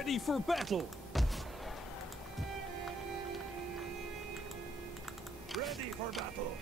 Ready for battle. Ready for battle.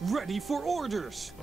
Ready for orders.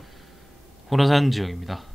호라산 지역입니다.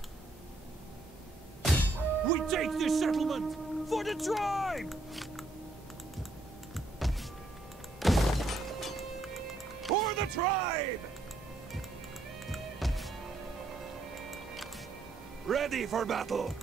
Ready for battle.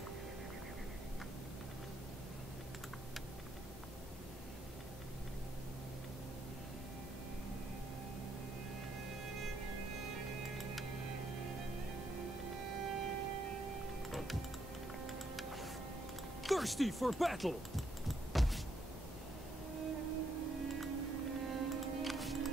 Thirsty for battle.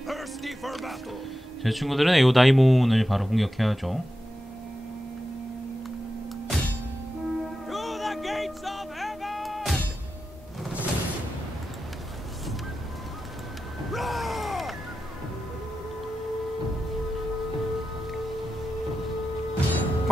Thirsty for battle. 제 친구들은 에오다이몬을 바로 공격해야죠.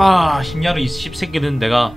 아 힘야로 이 씹새끼는 내가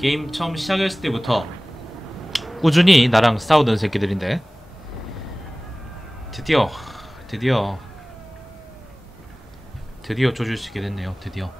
게임 처음 시작했을 때부터 꾸준히 나랑 싸우던 새끼들인데. 드디어 드디어 드디어 조질 수 있게 됐네요 드디어.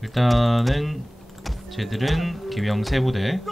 일단은 쟤들은 기병 세부대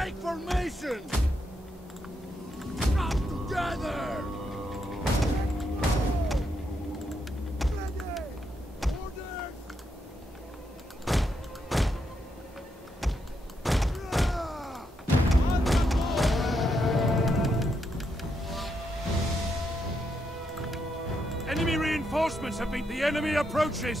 reinforcements have been. The enemy approaches.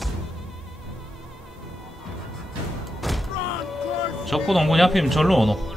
적고 농군이 하필이면 절로 오노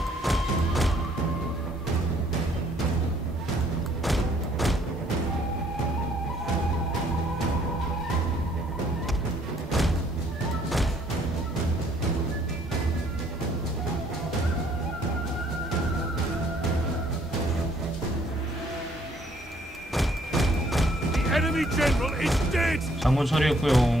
장군 처리했고요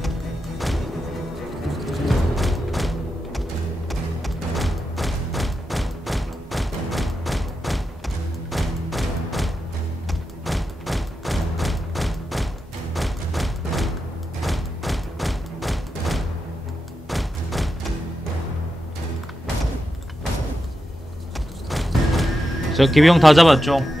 저 기병 다 잡았죠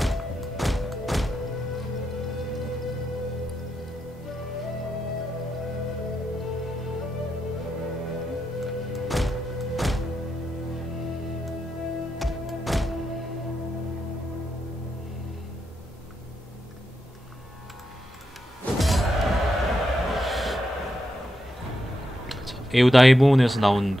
에우다이본에서 나온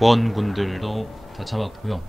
원군들도 다 잡았고요.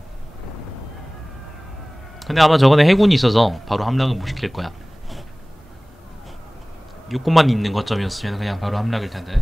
근데 아마 저번에 해군이 있어서 바로 함락은 못 시킬 거야. 육군만 있는 거점이었으면 그냥 바로 함락일 텐데.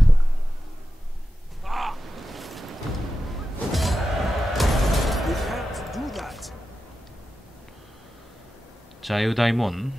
자, 에우다이몬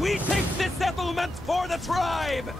We take this settlement for the tribe!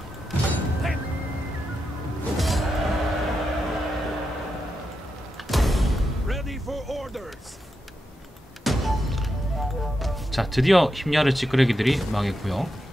자, 드디어 힘야르 찌끄레기들이 망했고요.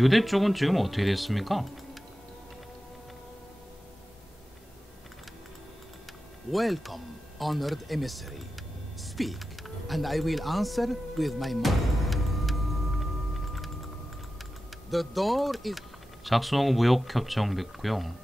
유대 쪽은 지금 어떻게 됐습니까? Welcome, honored emissary. Speak, and I will answer with my mouth. The door is 작성하고 무역 협정 맺고요.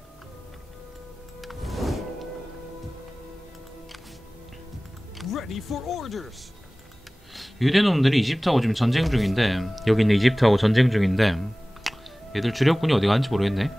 Ready for orders! 유대 놈들이 이집트하고 지금 전쟁 중인데 여기 있는 이집트하고 전쟁 중인데 얘들 주력군이 어디 가는지 모르겠네.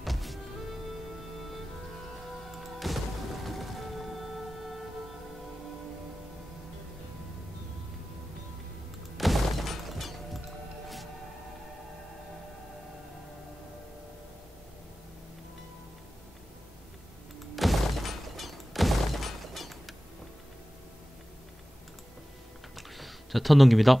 자, 턴 넘깁니다.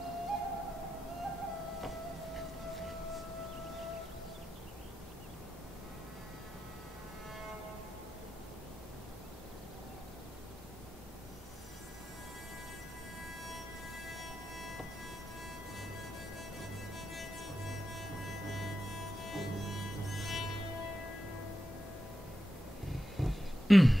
Mm.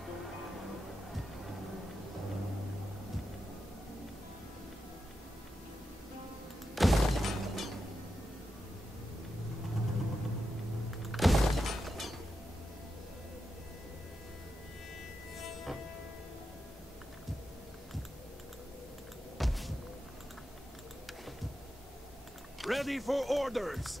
Ready for orders.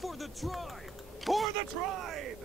For the tribe! For the tribe.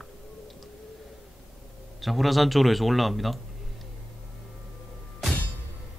자, 후라산 쪽으로 해서 올라갑니다.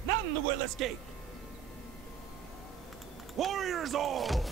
None will escape! Warriors all.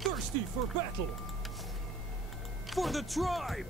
Thirsty for battle! For the tribe!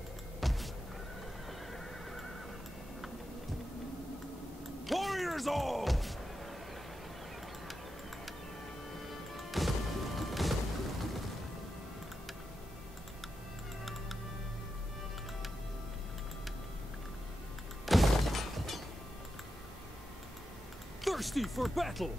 Thirsty for battle.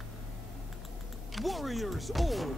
Warriors all.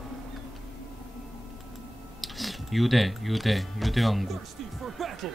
유대 유대 유대 왕국 Thirsty for battle.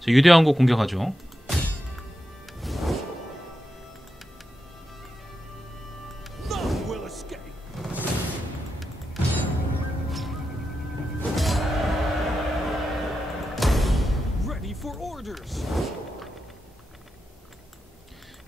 자, 유대 왕국 공격하죠.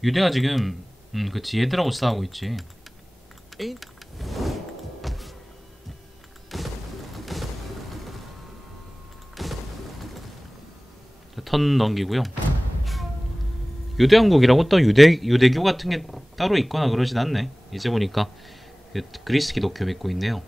유대가 지금 음 그치 얘들하고 싸우고 있지. 턴 넘기고요. 유대 왕국이라고 또 유대 유대교 같은 게 따로 있거나 그러진 않네. 이제 보니까 그 그리스 기독교 믿고 있네요.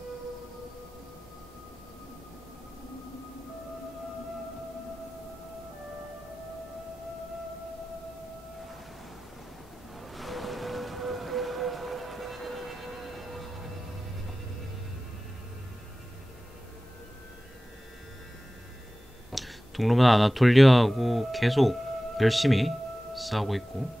아나톨리아하고 계속 열심히 싸우고 있고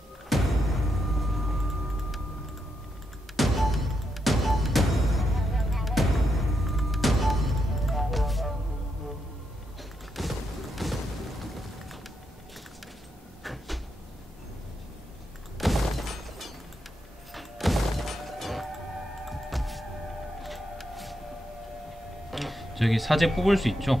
저기 사제 뽑을 수 있죠.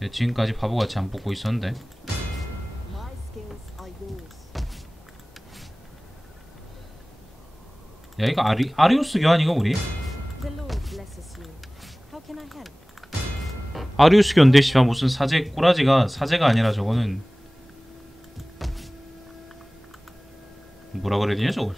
네, 지금까지 바보같이 안 뽑고 있었는데. 야 이거 아리, 아리우스 교환이가 우리? 아리우스 교인데 씨발 무슨 사제 꼬라지가 사제가 아니라 저거는 뭐라 그래야 되냐 저거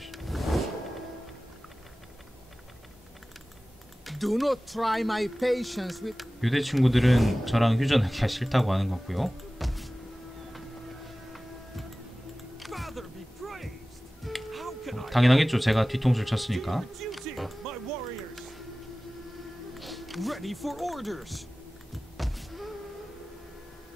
유대 친구들은 저랑 휴전하기가 싫다고 하는 I 당연하겠죠. 제가 뒤통수를 쳤으니까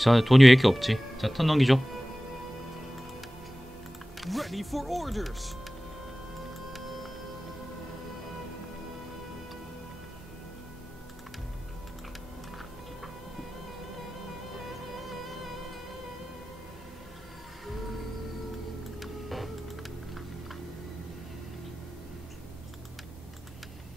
이상하게 돈이 왜 이렇게 없지? 자 턴 넘기죠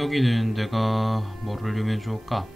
여기는 내가 뭐를 좋을까?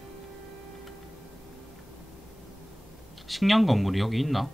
식량 건물이 여기 있나?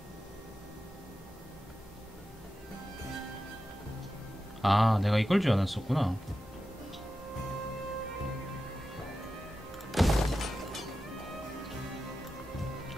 아, 내가 이걸 줄 알았었구나.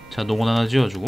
자, 농원 하나 지어주고.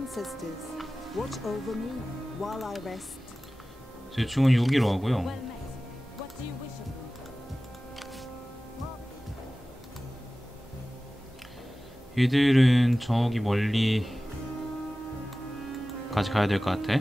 Ancestors, watch over me while I rest. 대충은 여기로 하고요. 얘들은 저기 멀리 까지 가야 될 것 같아.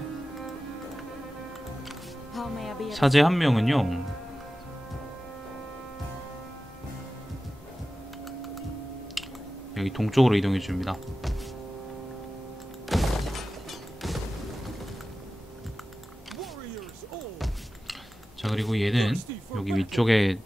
사제 한 명은요. 여기 동쪽으로 이동해 줍니다. 여기 위쪽에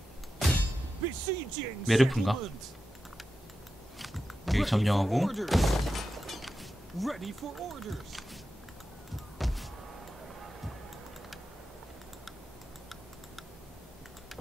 메르프인가? 여기 점령하고.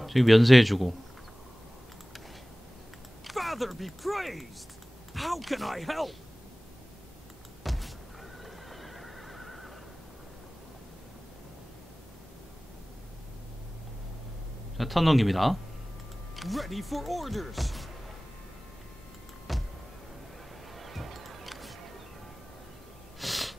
저기 면세해주고 Father be praised. How can I help? 턴 넘깁니다. Ready for orders.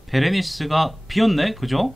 베레니스가 비었네, 그죠?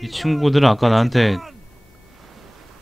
이 친구들은 아까 나한테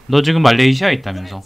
너 지금 말레이시아에 있다면서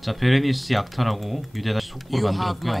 자 베레니스 약탈하고 유대다 my 만들었고요.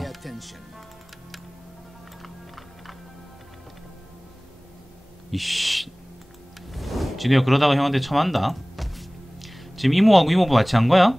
이씨 진우야 그러다가 형한테 처만다. 지금 이모하고 이모부 같이 한 거야?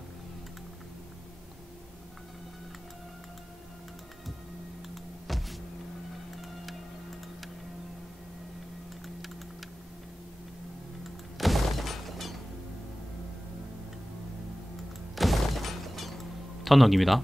턴넘깁니다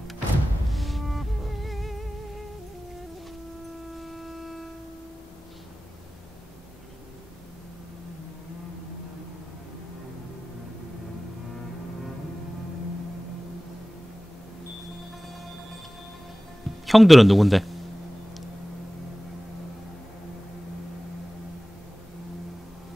형들은 누군데?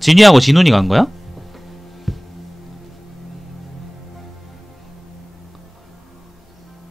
진이하고 진훈이 간 거야?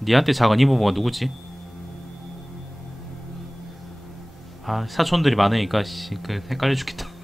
니한테 작은 이모부가 누구지? 아 사촌들이 많으니까 씨, 그 헷갈려 죽겠다.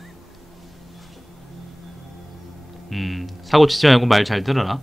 음 사고 치지 말고 말 잘 들어라.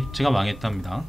이집트가 망했답니다.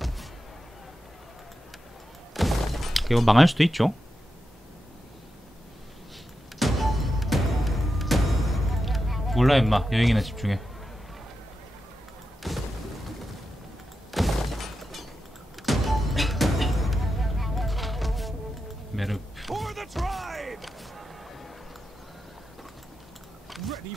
이거 망할 수도 있죠. 몰라 임마 여행이나 집중해.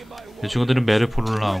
이 warrior. 친구들은 메르포를 하고.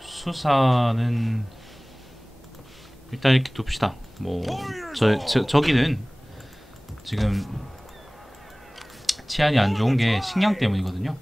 수사는 일단 이렇게 둡시다. 뭐 저 저, 저기는 지금 치안이 안 좋은 게 식량 때문이거든요.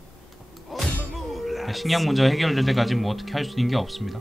식량 문제가 해결될 때까지 뭐 어떻게 할 수 있는 게 없습니다.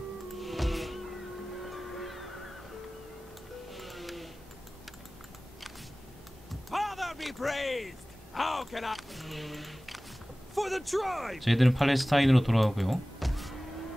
저희들은 팔레스타인으로 돌아가고요.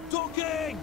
Talking.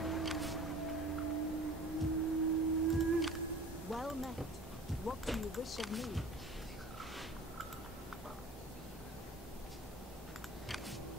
Well met. What do you wish of me?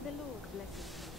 The Lord blesses you.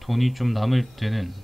돈이 좀 남을 때는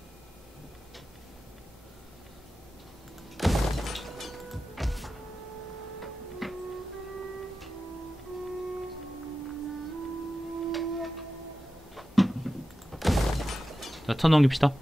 자, 턴 넘깁시다.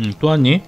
음, 또 왔니?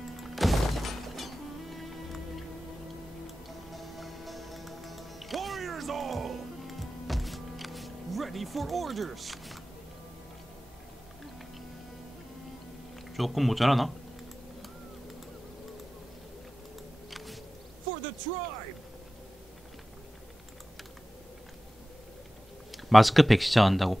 마스크팩 시작한다고.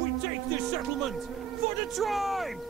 We take this settlement! For the tribe!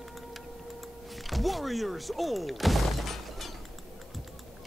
Warriors all!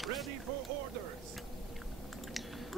Ready for orders.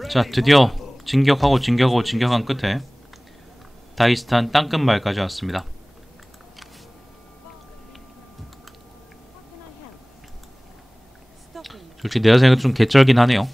자, 드디어 진격하고 진격하고 진격한 끝에 다이스탄 땅끝 말까지 왔습니다. I help? Stopping. 솔직히 내가 생각해도 좀 개쩔긴 하네요.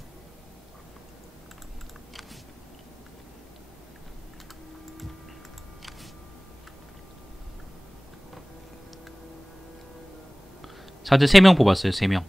사제 3명 뽑았어요, 3명.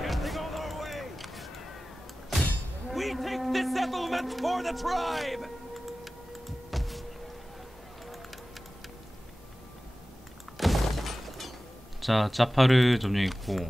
Getting on our way. We take this settlement for the tribe. 자, 자파르 점령했고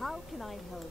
How can I help?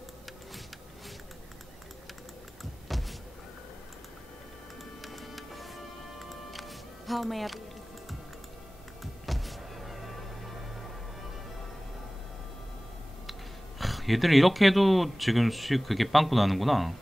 How may I be? 얘들은 이렇게 해도 지금 수 그게 빵꾸 나는구나.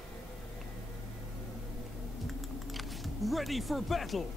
Ready for battle!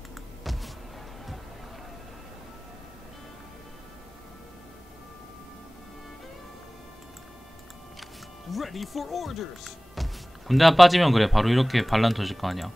군대가 빠지면 그래 바로 이렇게 반란 터질 거 아니야.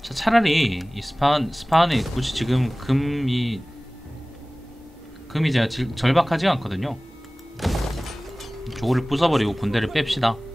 자, 차라리 이 스파한 스파한에 굳이 지금 금이 금이 제가 질- 절박하지가 않거든요. 저거를 부숴버리고 군대를 뺍시다.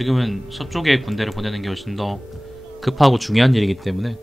지금은 서쪽에 군대를 보내는 게 훨씬 더 급하고 중요한 일이기 때문에.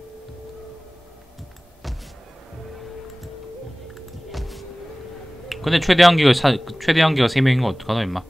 근데 최대 한계가 사, 최대 한계가 3명인 거 어떡하나 임마.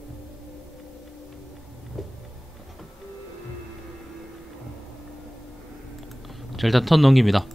자 일단 턴 넘깁니다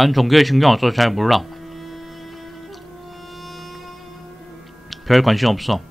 난 종교에 신경 안 써서 잘 몰라. 별 관심 없어.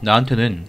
나한테는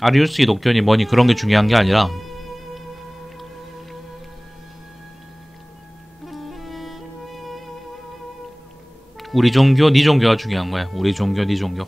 아리우스의 독견이 뭐니 그런 게 중요한 게 아니라 우리 종교, 네 종교가 중요한 거야. 우리 종교, 네 종교.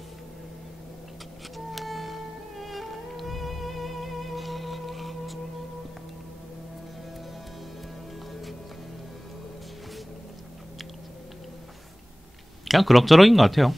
그냥 그럭저럭인 것 같아요.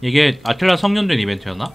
이게 아틀라 성년된 이벤트였나?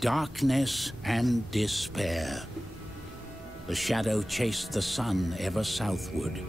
Darkness and despair. The shadow chased the sun ever southward.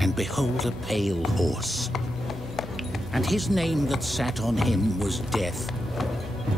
And behold a pale horse. And his name that sat on him was Death,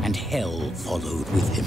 and hell followed with him.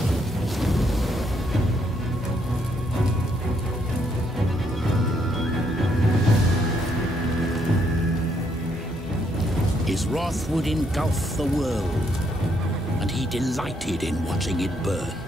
His wrath would engulf the world, and he delighted in watching it burn.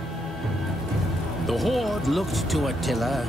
The horde looked to Attila,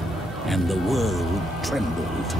and the world trembled.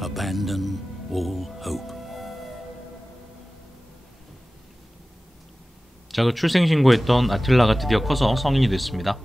Abandon all hope. 자, 그 출생 신고했던 아틀라가 드디어 커서 성인이 됐습니다.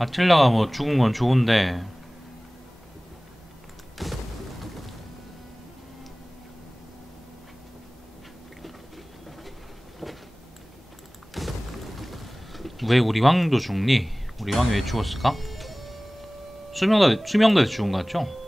아틀라가 뭐 죽은 건 좋은데 왜 우리 왕도 죽니? 우리 왕이 왜 죽었을까? 수명다 수명다 죽은 것 같죠?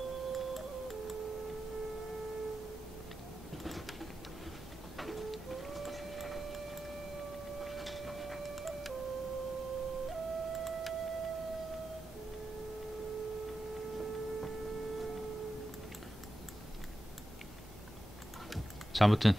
자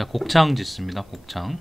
자 곡창 짓습니다 곡창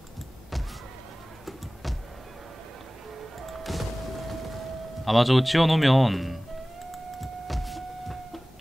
아마 저거 지어놓으면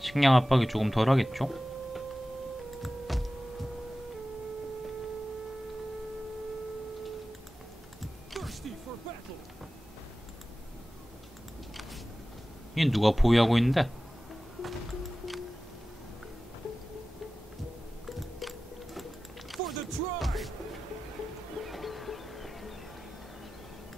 식량 압박이 조금 덜 하겠죠? Thirsty for battle. 이 누가 보유하고 있는데?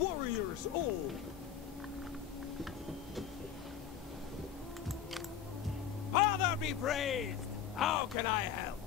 warriors old. Father be praised! How can I help?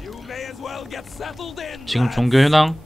You may as well get settled in. 지금 종교 현황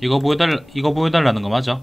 이거 보여달 이거 보여달라는 거 맞아?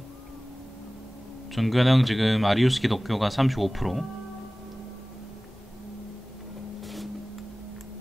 종교 현황 지금 아리우스 기독교가 35%.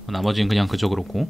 나머지는 그냥 그저 그렇고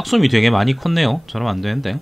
악솜이 되게 많이 컸네요. 저러면 안 되는데.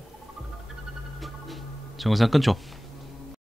정상 끊죠